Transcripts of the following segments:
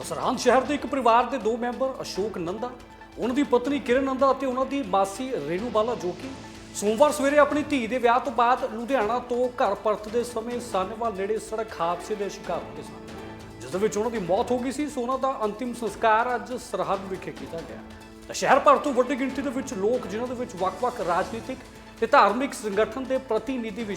ਤਾਂ ਸਰਹੰਦ ਸ਼ਹਿਰ ਦੇ ਇੱਕ ਪਰਿਵਾਰ ਦੇ ਦੋ ਮੈਂਬਰ, ਅਸ਼ੋਕ ਨੰਦਾ, ਉਹਨਾਂ ਦੀ ਪਤਨੀ ਕਿਰਨ ਨੰਦਾ ਅਤੇ ਉਹਨਾਂ ਦੀ ਮਾਸੀ ਰੇਣੂ ਬਾਲਾ ਜੋ ਕਿ ਸੋਮਵਾਰ ਸਵੇਰੇ ਆਪਣੀ ਧੀ ਦੇ ਵਿਆਹ ਤੋਂ ਬਾਅਦ ਲੁਧਿਆਣਾ ਤੋਂ ਘਰ ਪਰਤਦੇ ਸਮੇਂ ਸਾਨੇਵਾਲ ਨੇੜੇ ਸੜਕ ਹਾਦਸੇ ਦੇ ਸ਼ਿਕਾਰ ਹੋ ਗਏ ਸਨ, ਜਿਸ ਦੇ ਵਿੱਚ ਉਹਨਾਂ ਦੀ ਮੌਤ ਹੋ ਗਈ ਸੀ। ਸੋ ਉਹਨਾਂ ਦਾ ਅੰਤਿਮ ਸੰਸਕਾਰ ਅੱਜ ਸਰਹੱਦ ਵਿਖੇ ਕੀਤਾ ਗਿਆ। ਤਾਂ ਸ਼ਹਿਰ ਭਰ ਤੋਂ ਵੱਡੀ ਗਿਣਤੀ ਦੇ ਵਿੱਚ ਲੋਕ, ਜਿਨ੍ਹਾਂ ਦੇ ਵਿੱਚ ਵੱਖ-ਵੱਖ ਰਾਜਨੀਤਿਕ ਤੇ ਧਾਰਮਿਕ ਸੰਗਠਨ ਦੇ ਪ੍ਰਤੀਨਿਧੀ ਵੀ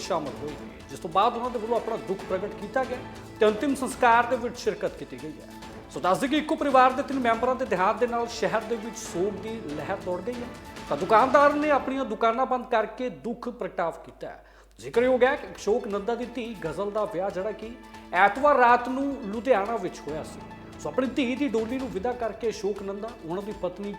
ਸ਼ਾਮਲ ਹੋਏ ਜਿਸ ਤੋਂ ਬਾਅਦ ਉਹਨਾਂ ਦੇ ਵੱਲੋਂ ਆਪਣਾ ਦੁੱਖ ਪ੍ਰਗਟ ਕੀਤਾ ਗਿਆ ਤੇ ਅੰਤਿਮ ਸੰਸਕਾਰ ਦੇ ਵਿੱਚ ਸ਼ਿਰਕਤ ਕੀਤੀ ਗਈ ਹੈ। ਸੋ ਦੱਸਦੇ ਕਿ ਇੱਕੋ ਪਰਿਵਾਰ ਦੇ ਤਿੰਨ ਮੈਂਬਰਾਂ ਦੇ ਦੇਹਾਂਤ ਦੇ ਨਾਲ ਸ਼ਹਿਰ ਦੇ ਵਿੱਚ ਸੋਗ ਦੀ ਲਹਿਰ ਦੌੜ ਗਈ ਹੈ। ਤਾਂ ਦੁਕਾਨਦਾਰ ਨੇ ਆਪਣੀਆਂ ਦੁਕਾਨਾਂ ਬੰਦ ਕਰਕੇ ਦੁੱਖ ਪ੍ਰਗਟਾਵ ਕੀਤਾ ਹੈ। ਜ਼ਿਕਰਯੋਗ ਹੈ ਕਿ ਅਸ਼ੋਕ ਨੰਦਾ ਦੀ ਧੀ ਗਜ਼ਲ ਦਾ ਵਿਆਹ ਜਿਹੜਾ ਕਿ ਐਤਵਾਰ ਰਾਤ ਨੂੰ ਲੁਧਿਆਣਾ ਵਿੱਚ ਹੋਇਆ ਸੀ। ਸੋ ਆਪਣੀ ਧੀ ਦੀ ਡੋਲੀ ਨੂੰ ਵਿਦਾ ਕਰਕੇ ਅਸ਼ੋਕ ਨੰਦਾ, ਉਹਨਾਂ ਦੀ ਪਤਨੀ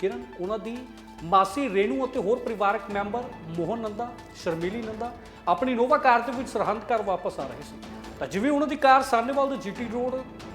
ਕਿਰਨ, ਉਹਨਾਂ ਦੀ ਮਾਸੀ ਰੇਨੂ ਅਤੇ ਹੋਰ ਪਰਿਵਾਰਕ ਮੈਂਬਰ ਮੋਹਨ ਨੰਦਾ, ਸ਼ਰਮੀਲੀ ਨੰਦਾ ਆਪਣੀ ਨੋਵਾ ਕਾਰ ਦੇ ਵਿੱਚ ਸਰਹੰਦ ਕਰ ਵਾਪਸ ਆ ਰਹੇ ਸੀ। ਤਾਂ ਜਿਵੇਂ ਉਹਨਾਂ ਦੀ ਕਾਰ ਸਾਹਨੇਵਾਲ ਦੇ ਜੀਟੀ ਰੋਡ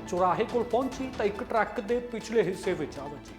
ਚੁਰਾਹੇ ਕੋਲ ਪਹੁੰਚੀ, ਤਾਂ ਇੱਕ ਟਰੱਕ ਦੇ ਪਿਛਲੇ ਹਿੱਸੇ ਵਿੱਚ ਆ ਵੱਜੀ।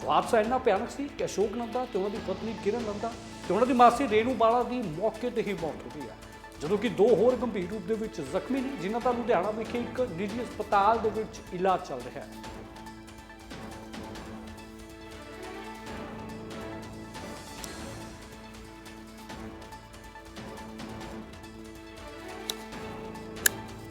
ਸੋ ਹਾਦਸਾ ਇੰਨਾ ਭਿਆਨਕ ਸੀ ਕਿ ਅਸ਼ੋਕ ਨੰਦਾ ਤੇ ਉਹਨਾਂ ਦੀ ਪਤਨੀ ਕਿਰਨ ਨੰਦਾ ਤੇ ਉਹਨਾਂ ਦੀ ਮਾਸੀ ਰੇਣੂ ਬਾਲਾ ਦੀ ਮੌਕੇ ਤੇ ਹੀ ਮੌਤ ਹੋ ਗਈ ਹੈ ਜਦੋਂ ਕਿ ਦੋ ਹੋਰ ਗੰਭੀਰ ਰੂਪ ਦੇ ਵਿੱਚ ਜ਼ਖਮੀ ਨੇ, ਜਿਨ੍ਹਾਂ ਦਾ ਲੁਧਿਆਣਾ ਵਿਖੇ ਇੱਕ ਨਿੱਜੀ ਹਸਪਤਾਲ ਦੇ ਵਿੱਚ ਇਲਾਜ ਚੱਲ ਰਿਹਾ ਹੈ।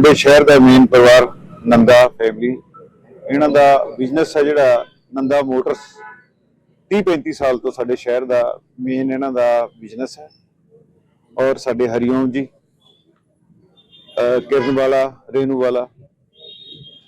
ਸਾਡੇ ਸ਼ਹਿਰ ਦਾ ਮੇਨ ਪਰਿਵਾਰ ਨੰਦਾ ਫੈਮਿਲੀ ਇਹਨਾਂ ਦਾ ਬਿਜ਼ਨਸ ਹੈ ਜਿਹੜਾ ਨੰਦਾ ਮੋਟਰਸ 30 35 ਸਾਲ ਤੋਂ ਸਾਡੇ ਸ਼ਹਿਰ ਦਾ ਮੇਨ ਇਹਨਾਂ ਦਾ ਬਿਜ਼ਨਸ ਹੈ। ਔਰ ਸਾਡੇ ਹਰੀਓਮ ਜੀ ਕਿਰਨ ਵਾਲਾ ਰੇਨੂ ਵਾਲਾ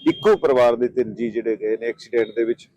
ਇੱਕੋ ਪਰਿਵਾਰ ਦੇ ਤਿੰਨ ਜੀ ਜਿਹੜੇ ਗਏ ਨੇ ਐਕਸੀਡੈਂਟ ਦੇ ਵਿੱਚ।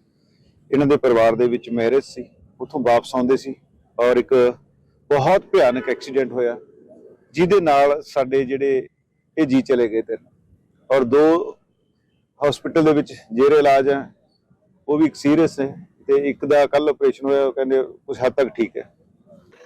ਇਹਨਾਂ ਦੇ ਪਰਿਵਾਰ ਦੇ ਵਿੱਚ ਮੈਰਿਜ ਸੀ, ਉੱਥੋਂ ਵਾਪਸ ਆਉਂਦੇ ਸੀ ਔਰ ਇੱਕ ਬਹੁਤ ਭਿਆਨਕ ਐਕਸੀਡੈਂਟ ਹੋਇਆ, ਜਿਹਦੇ ਨਾਲ ਸਾਡੇ ਜਿਹੜੇ ਇਹ ਜੀ ਚਲੇ ਗਏ ਤਿੰਨ ਔਰ ਦੋ ਹਸਪੀਟਲ ਦੇ ਵਿੱਚ ਜੇਰੇ ਇਲਾਜ ਹੈ, ਉਹ ਵੀ ਸੀਰੀਅਸ ਹੈ ਤੇ ਇੱਕ ਦਾ ਕੱਲ ਆਪਰੇਸ਼ਨ ਹੋਇਆ, ਉਹ ਕਹਿੰਦੇ ਕੁਝ ਹੱਦ ਤੱਕ ਠੀਕ ਹੈ।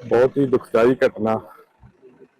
ਬਹੁਤ ਹੀ ਦੁਖਦਾਈ ਘਟਨਾ।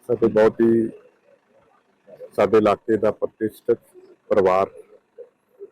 ਸਾਡੇ ਬਹੁਤ ਹੀ, ਸਾਡੇ ਇਲਾਕੇ ਦਾ ਪ੍ਰਤਿਸ਼ਠਿਤ ਪਰਿਵਾਰ,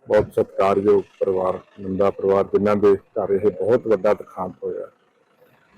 ਬਹੁਤ ਸਤਿਕਾਰਯੋਗ ਪਰਿਵਾਰ, ਨੰਦਾ ਪਰਿਵਾਰ, ਜਿਨ੍ਹਾਂ ਦੇ ਘਰ ਇਹ ਬਹੁਤ ਵੱਡਾ ਦੁਖਾਂਤ ਹੋਇਆ।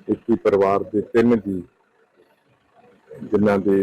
ਇੱਕ ਹੀ ਪਰਿਵਾਰ ਦੇ ਤਿੰਨ ਜੀ, ਜਿਨ੍ਹਾਂ ਦੀ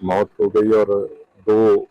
ਮੌਤ ਹੋ ਗਈ ਔਰ ਦੋ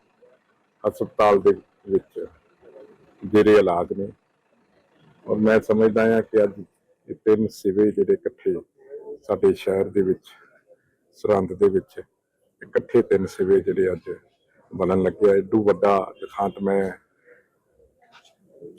ਹਸਪਤਾਲ ਦੇ ਵਿੱਚ ਜਿਹੜੇ ਇਲਾਜ ਨੇ। ਔਰ ਮੈਂ ਸਮਝਦਾ ਹਾਂ ਕਿ ਅੱਜ ਇਹ ਤਿੰਨ ਸਿਵੇ ਜਿਹੜੇ ਇਕੱਠੇ ਸਾਡੇ ਸ਼ਹਿਰ ਦੇ ਵਿੱਚ, ਸਰਹੰਦ ਦੇ ਵਿੱਚ ਇਕੱਠੇ ਤਿੰਨ ਸਿਵੇ ਜਿਹੜੇ ਅੱਜ ਬਣਨ ਲੱਗਿਆ। ਏਡੂ ਵੱਡਾ ਦੁਖਾਂਤ ਮੈਂ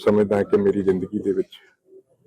ਸਮਝਦਾ ਕਿ ਮੇਰੀ ਜ਼ਿੰਦਗੀ ਦੇ ਵਿੱਚ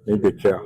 ਨਹੀਂ ਦੇਖਿਆ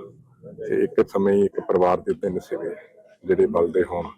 ਤੇ ਇੱਕ ਸਮੇਂ ਇੱਕ ਪਰਿਵਾਰ ਦੇ ਤਿੰਨ ਸਿਵੇ ਜਿਹੜੇ ਬਲਦੇ ਹੋਣ।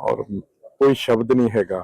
ਔਰ ਕੋਈ ਸ਼ਬਦ ਨਹੀਂ ਹੈਗਾ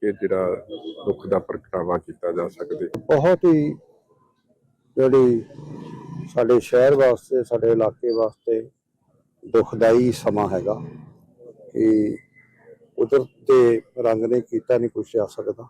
ਕਿ ਜਿਹੜਾ ਦੁੱਖ ਦਾ ਪ੍ਰਗਟਾਵਾ ਕੀਤਾ ਜਾ ਸਕਦੇ। ਬਹੁਤ ਹੀ ਜਿਹੜੀ ਸਾਡੇ ਸ਼ਹਿਰ ਵਾਸਤੇ, ਸਾਡੇ ਇਲਾਕੇ ਵਾਸਤੇ ਦੁਖਦਾਈ ਸਮਾਂ ਹੈਗਾ। ਕਿ ਕੁਦਰਤ ਦੇ ਰੰਗ ਨੇ ਕੀਤਾ ਨਹੀਂ ਕੁਛ ਆ ਸਕਦਾ।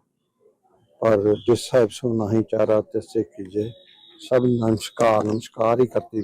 ਪਰ ਜਿਸ ਸਾਹਿਬ ਸੋ ਨਹੀਂ ਚਾਰਾ ਤਿਸੇ ਕੀਜੇ, ਸਭ ਨਮਸਕਾਰ ਨਮਸਕਾਰ ਹੀ ਕਰਤੀ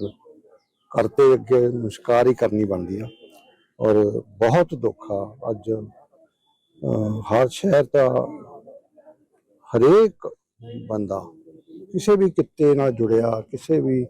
ਕਰਤੇ ਅੱਗੇ ਨਮਸਕਾਰ ਹੀ ਕਰਨੀ ਬਣਦੀ ਆ। ਔਰ ਬਹੁਤ ਦੁੱਖ ਆ। ਅੱਜ ਹਰ ਸ਼ਹਿਰ ਦਾ ਹਰੇਕ ਬੰਦਾ ਕਿਸੇ ਵੀ ਕਿੱਤੇ ਨਾਲ ਜੁੜਿਆ, ਕਿਸੇ ਵੀ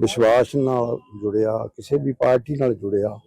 ਵਿਸ਼ਵਾਸ ਨਾਲ ਜੁੜਿਆ, ਕਿਸੇ ਵੀ ਪਾਰਟੀ ਨਾਲ ਜੁੜਿਆ,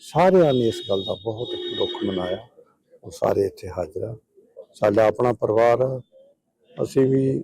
ਸਾਰਿਆਂ ਨੇ ਇਸ ਗੱਲ ਦਾ ਬਹੁਤ ਦੁੱਖ ਮਨਾਇਆ। ਉਹ ਸਾਰੇ ਇੱਥੇ ਹਾਜ਼ਰ ਆ। ਸਾਡਾ ਆਪਣਾ ਪਰਿਵਾਰ ਅਸੀਂ ਵੀ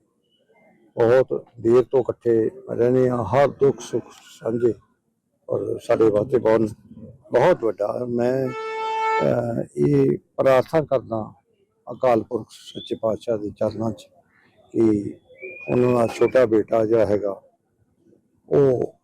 ਬਹੁਤ ਦੇਰ ਤੋਂ ਇਕੱਠੇ ਰਹਿੰਦੇ ਆ ਹਰ ਦੁੱਖ ਸੁੱਖ ਸਾਂਝੇ ਔਰ ਸਾਡੇ ਵਾਸਤੇ ਬਹੁਤ ਬਹੁਤ ਵੱਡਾ। ਮੈਂ ਇਹ ਪ੍ਰਾਰਥਨਾ ਕਰਦਾ ਅਕਾਲ ਪੁਰਖ ਸੱਚੇ ਪਾਤਸ਼ਾਹ ਦੇ ਚਰਨਾਂ 'ਚ ਕਿ ਉਹਨਾਂ ਦਾ ਛੋਟਾ ਬੇਟਾ ਜਿਹੜਾ ਹੈਗਾ, ਉਹ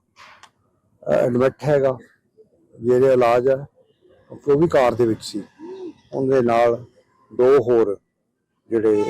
ਐਡਮਿਟ ਹੈਗਾ, ਜਿਹੜੇ ਇਲਾਜ ਹੈ, ਉਹ ਵੀ ਕਾਰ ਦੇ ਵਿੱਚ ਸੀ। ਉਹਦੇ ਨਾਲ ਦੋ ਹੋਰ ਜਿਹੜੇ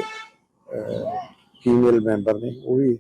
ਫੀਮੇਲ ਮੈਂਬਰ ਨੇ, ਉਹ ਵੀ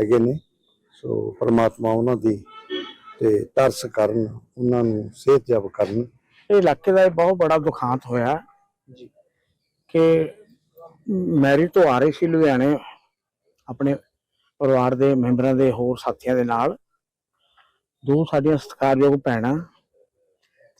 ਹੈਗੇ ਨੇ। ਸੋ ਪਰਮਾਤਮਾ ਉਹਨਾਂ ਦੀ ਤੇ ਤਰਸ ਕਰਨ, ਉਹਨਾਂ ਨੂੰ ਸਿਹਤਯਾਬ ਕਰਨ। ਇਹ ਇਲਾਕੇ ਦਾ ਇਹ ਬਹੁਤ ਬੜਾ ਦੁਖਾਂਤ ਹੋਇਆ ਜੀ। ਕਿ ਮੈਰਿਜ ਤੋਂ ਆ ਰਹੇ ਸੀ ਲੁਧਿਆਣੇ ਆਪਣੇ ਪਰਿਵਾਰ ਦੇ ਮੈਂਬਰਾਂ ਦੇ ਹੋਰ ਸਾਥੀਆਂ ਦੇ ਨਾਲ। ਦੋ ਸਾਡੀਆਂ ਸਤਿਕਾਰਯੋਗ ਭੈਣਾਂ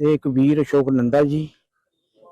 ਤੇ ਇੱਕ ਵੀਰ ਅਸ਼ੋਕ ਨੰਦਾ ਜੀ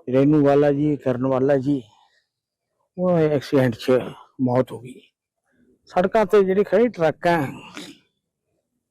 ਰੇਨੂ ਵਾਲਾ ਜੀ ਕਰਨ ਵਾਲਾ ਜੀ ਉਹ ਐਕਸੀਡੈਂਟ 'ਚ ਮੌਤ ਹੋ ਗਈ। ਸੜਕਾਂ ਤੇ ਜਿਹੜੀ ਖੜੀ ਟਰੱਕ ਹੈ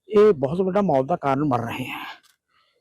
ਇਹ ਬਹੁਤ ਵੱਡਾ ਮੌਤ ਦਾ ਕਾਰਨ ਬਣ ਰਹੇ ਹੈ।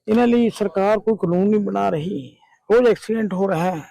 ਇਹਨਾਂ ਲਈ ਸਰਕਾਰ ਕੋਈ ਕਾਨੂੰਨ ਨਹੀਂ ਬਣਾ ਰਹੀ। ਰੋਜ਼ ਐਕਸੀਡੈਂਟ ਹੋ ਰਿਹਾ ਹੈ।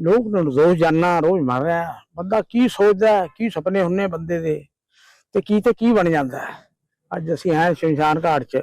ਲੋਕ ਨਿਰਦੋਸ਼ ਜਾਨਾਂ ਰੋਜ਼ ਮਰ ਰਿਹਾ। ਬੰਦਾ ਕੀ ਸੋਚਦਾ ਹੈ, ਕੀ ਸੁਪਨੇ ਹੁੰਨੇ ਬੰਦੇ ਦੇ ਤੇ ਕੀ ਤੇ ਕੀ ਬਣ ਜਾਂਦਾ ਹੈ। ਅੱਜ ਅਸੀਂ ਆਏ ਸ਼ਮਸ਼ਾਨ ਘਾਟ 'ਚ।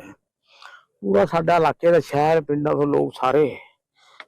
ਪੂਰਾ ਸਾਡਾ ਇਲਾਕੇ ਦਾ ਸ਼ਹਿਰ ਪਿੰਡਾਂ ਤੋਂ ਲੋਕ ਸਾਰੇ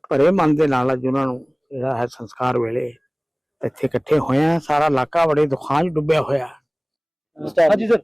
ਭਰੇ ਮਨ ਦੇ ਨਾਲ ਅੱਜ ਉਹਨਾਂ ਨੂੰ ਜਿਹੜਾ ਹੈ ਸੰਸਕਾਰ ਵੇਲੇ ਇੱਥੇ ਇਕੱਠੇ ਹੋਏ ਆ। ਸਾਰਾ ਇਲਾਕਾ ਬੜੇ ਦੁੱਖਾਂ 'ਚ ਡੁੱਬਿਆ ਹੋਇਆ। ਹਾਂਜੀ ਸਰ।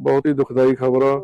ਬਹੁਤ ਹੀ ਦੁਖਦਾਈ ਖਬਰ ਆ।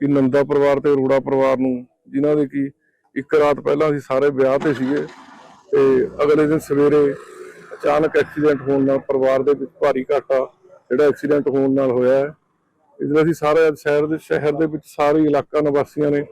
ਕਿ ਨੰਦਾ ਪਰਿਵਾਰ ਤੇ ਅਰੋੜਾ ਪਰਿਵਾਰ ਨੂੰ ਜਿਨ੍ਹਾਂ ਦੇ ਕੀ ਇੱਕ ਰਾਤ ਪਹਿਲਾਂ ਅਸੀਂ ਸਾਰੇ ਵਿਆਹ ਤੇ ਸੀਗੇ ਤੇ ਅਗਲੇ ਦਿਨ ਸਵੇਰੇ ਅਚਾਨਕ ਐਕਸੀਡੈਂਟ ਹੋਣ ਨਾਲ ਪਰਿਵਾਰ ਦੇ ਵਿੱਚ ਭਾਰੀ ਘਾਟਾ ਜਿਹੜਾ ਐਕਸੀਡੈਂਟ ਹੋਣ ਨਾਲ ਹੋਇਆ ਹੈ। ਇਸ ਲਈ ਅਸੀਂ ਸਾਰੇ ਸ਼ਹਿਰ ਦੇ ਸ਼ਹਿਰ ਦੇ ਵਿੱਚ ਸਾਰੇ ਇਲਾਕਾ ਨਿਵਾਸੀਆਂ ਨੇ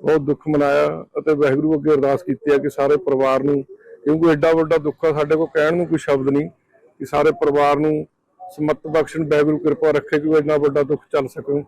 ਬਹੁਤ ਦੁੱਖ ਮਨਾਇਆ ਅਤੇ ਵਾਹਿਗੁਰੂ ਅੱਗੇ ਅਰਦਾਸ ਕੀਤੀ ਹੈ ਕਿ ਸਾਰੇ ਪਰਿਵਾਰ ਨੂੰ, ਕਿਉਂਕਿ ਐਡਾ ਵੱਡਾ ਦੁੱਖ ਆ, ਸਾਡੇ ਕੋਲ ਕਹਿਣ ਨੂੰ ਕੋਈ ਸ਼ਬਦ ਨਹੀਂ ਕਿ ਸਾਰੇ ਪਰਿਵਾਰ ਨੂੰ ਸਮਤ ਬਖਸ਼ਣ, ਵਾਹਿਗੁਰੂ ਕਿਰਪਾ ਰੱਖੇ ਕਿ ਇੰਨਾ ਵੱਡਾ ਦੁੱਖ ਚੱਲ ਸਕੇ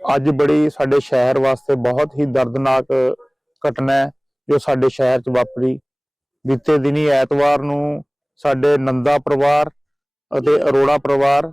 ਅੱਜ ਬੜੀ ਸਾਡੇ ਸ਼ਹਿਰ ਵਾਸਤੇ ਬਹੁਤ ਹੀ ਦਰਦਨਾਕ ਘਟਨਾ ਹੈ, ਜੋ ਸਾਡੇ ਸ਼ਹਿਰ 'ਚ ਵਾਪਰੀ। ਬੀਤੇ ਦਿਨੀ ਐਤਵਾਰ ਨੂੰ ਸਾਡੇ ਨੰਦਾ ਪਰਿਵਾਰ ਅਤੇ ਅਰੋੜਾ ਪਰਿਵਾਰ,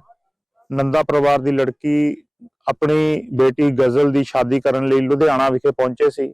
ਨੰਦਾ ਪਰਿਵਾਰ ਦੀ ਲੜਕੀ ਆਪਣੀ ਬੇਟੀ ਗਜ਼ਲ ਦੀ ਸ਼ਾਦੀ ਕਰਨ ਲਈ ਲੁਧਿਆਣਾ ਵਿਖੇ ਪਹੁੰਚੇ ਸੀ।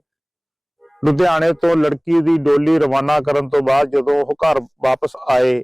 ਲੁਧਿਆਣੇ ਤੋਂ ਲੜਕੀ ਦੀ ਡੋਲੀ ਰਵਾਨਾ ਕਰਨ ਤੋਂ ਬਾਅਦ ਜਦੋਂ ਉਹ ਘਰ ਵਾਪਸ ਆਏ,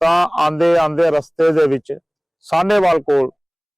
ਤਾਂ ਆਂਦੇ ਆਂਦੇ ਰਸਤੇ ਦੇ ਵਿੱਚ ਸਾਹਨੇਵਾਲ ਕੋਲ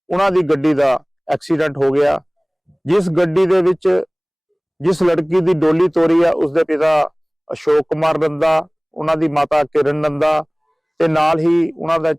ਉਹਨਾਂ ਦੀ ਗੱਡੀ ਦਾ ਐਕਸੀਡੈਂਟ ਹੋ ਗਿਆ। ਜਿਸ ਗੱਡੀ ਦੇ ਵਿੱਚ ਜਿਸ ਲੜਕੀ ਦੀ ਡੋਲੀ ਤੋਰੀ ਆ ਉਸ ਦੇ ਪਿਤਾ ਅਸ਼ੋਕ ਕੁਮਾਰ ਨੰਦਾ, ਉਹਨਾਂ ਦੀ ਮਾਤਾ ਕਿਰਨ ਨੰਦਾ ਤੇ ਨਾਲ ਹੀ ਉਹਨਾਂ ਦਾ